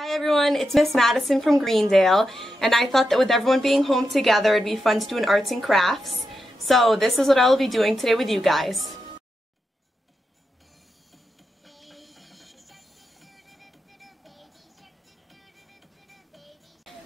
Hi everyone, it's Miss Madisen from Greendale, and I thought that with everyone being home together, it'd be fun to do an arts and crafts. So this is what I will be doing today with you guys.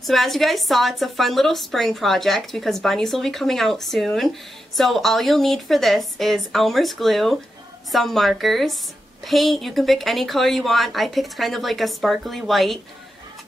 So as you guys saw, it's a fun little spring project because bunnies will be coming out soon. So all you'll need for this is Elmer's glue, some markers, paint, you can pick any color you want. I picked kind of like a sparkly white.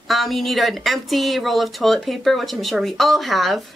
Um, you need an empty roll of toilet paper, which I'm sure we all have.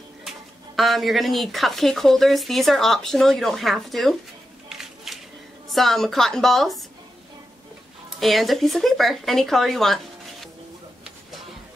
Um, you're going to need cupcake holders. These are optional, you don't have to. Some cotton balls. And a piece of paper, any color you want.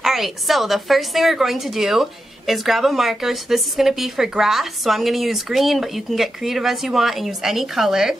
Alright, so the first thing we're going to do is grab a marker. So this is going to be for grass, so I'm going to use green, but you can get creative as you want and use any color.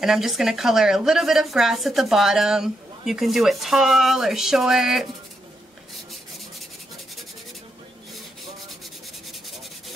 And I'm just going to color a little bit of grass at the bottom. You can do it tall or short.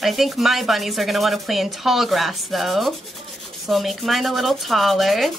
I think my bunnies are going to want to play in tall grass though. So I'll make mine a little taller.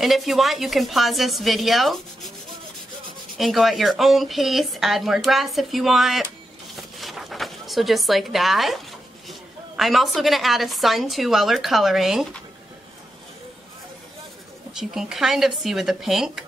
And if you want, you can pause this video and go at your own pace, add more grass if you want. So just like that. I'm also going to add a sun too while we're coloring, which you can kind of see with the pink.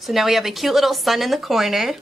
So now we have a cute little sun in the corner.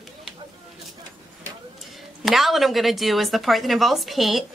Now what I'm going to do is the part that involves paint.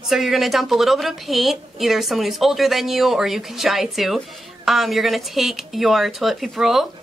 So you're going to dump a little bit of paint, either someone who's older than you or you can try to. Um, you're going to take your toilet paper roll,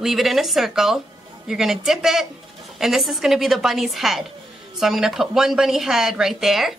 leave it in a circle, you're to dip it, and this is to be the bunny's head. So I'm to put one bunny head right there,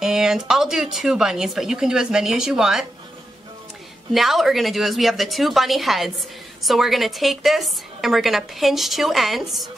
and I'll do two bunnies, but you can do as many as you want. Now what we're to do is we have the two bunny heads. So we're to take this and we're to pinch two ends.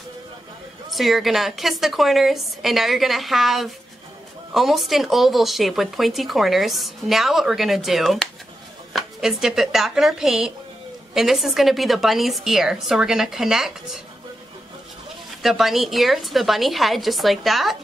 So you're to kiss the corners, and now you're to have almost an oval shape with pointy corners. Now what we're to do is dip it back in our paint and this is going to be the bunny's ear. So we're going to connect the bunny ear to the bunny head just like that.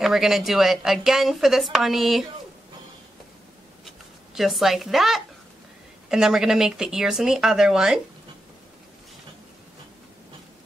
And we're going to do it again for this bunny just like that. And then we're going to make the ears in the other one.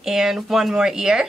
And one more ear.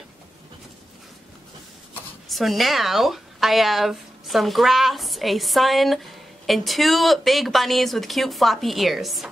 So now I have some grass, a sun, and two big bunnies with cute floppy ears.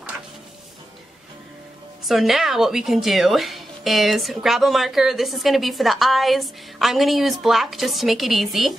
So now what we can do is grab a marker. This is going to be for the eyes. I'm going to use black just to make it easy.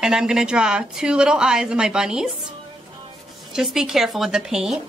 And I'm going to draw two little eyes of my bunnies. Just be careful with the paint.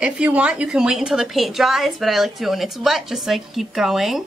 If you want, you can wait until the paint dries, but I like to do it when it's wet, just so I can keep going.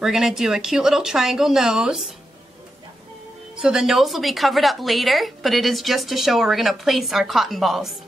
We're going to do a cute little triangle nose. So the nose will be covered up later, but it is just to show where we're going to place our cotton balls.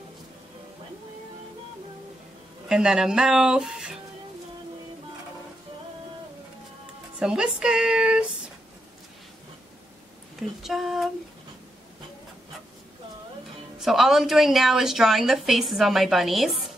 And then a mouth. Some whiskers. Good job. So all I'm doing now is drawing the faces on my bunnies.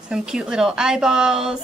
Some cute little eyeballs.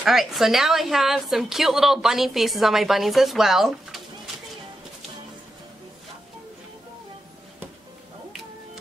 Alright, so now I have some cute little bunny faces on my bunnies as well.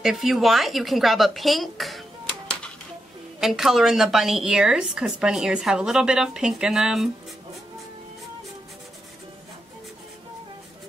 If you want, you can grab a pink and color in the bunny ears, because bunny ears have a little bit of pink in them.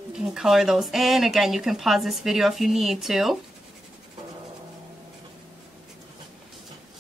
You can color those in. Again, you can pause this video if you need to.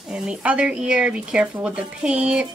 And the other ear, be careful with the paint.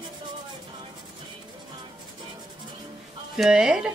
Good.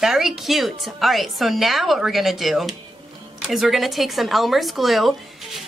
Very cute. Alright, so now what we're to do is we're to take some Elmer's glue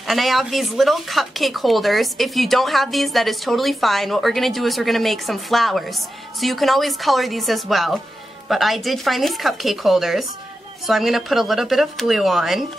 and I have these little cupcake holders. If you don't have these, that is totally fine. What we're to do is we're to make some flowers. So you can always color these as well. But I did find these cupcake holders. So I'm to put a little bit of glue on.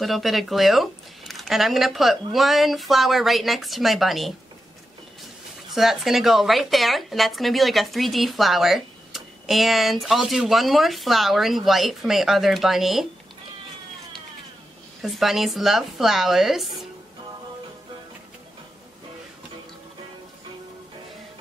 Little bit of glue. And I'm going to put one flower right next to my bunny. So that's going to go right there, and that's going to be like a 3D flower. And I'll do one more flower in white for my other bunny. Because bunnies love flowers.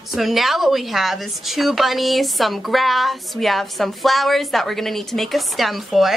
So now what we have is two bunnies, some grass, we have some flowers that we're going to need to make a stem for.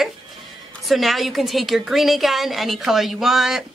So now you can take your green again, any color you want,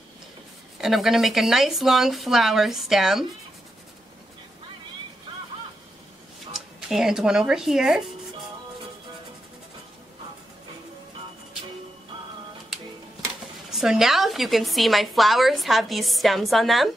and I'm going to make a nice long flower stem. And one over here. So now if you can see my flowers have these stems on them.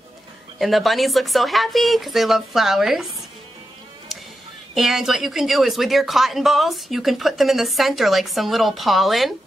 And the bunnies look so happy because they love flowers. And what you can do is with your cotton balls, you can put them in the center like some little pollen.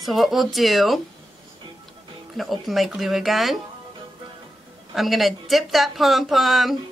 So what we'll do, I'm going to open my glue again. I'm going to dip that pom-pom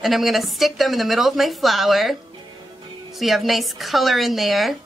and I'm going to stick them in the middle of my flower. So you have nice color in there.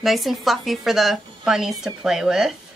Nice and fluffy for the bunnies to play with.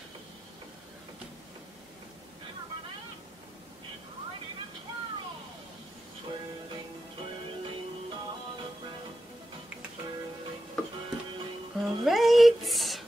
Alright.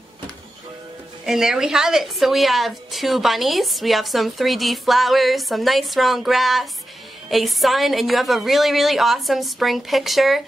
And there we have it. So we have two bunnies, we have some 3D flowers, some nice round grass, a sun, and you have a really, really awesome spring picture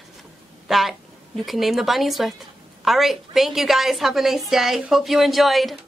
that you can name the bunnies with. Alright, thank you guys. Have a nice day. Hope you enjoyed.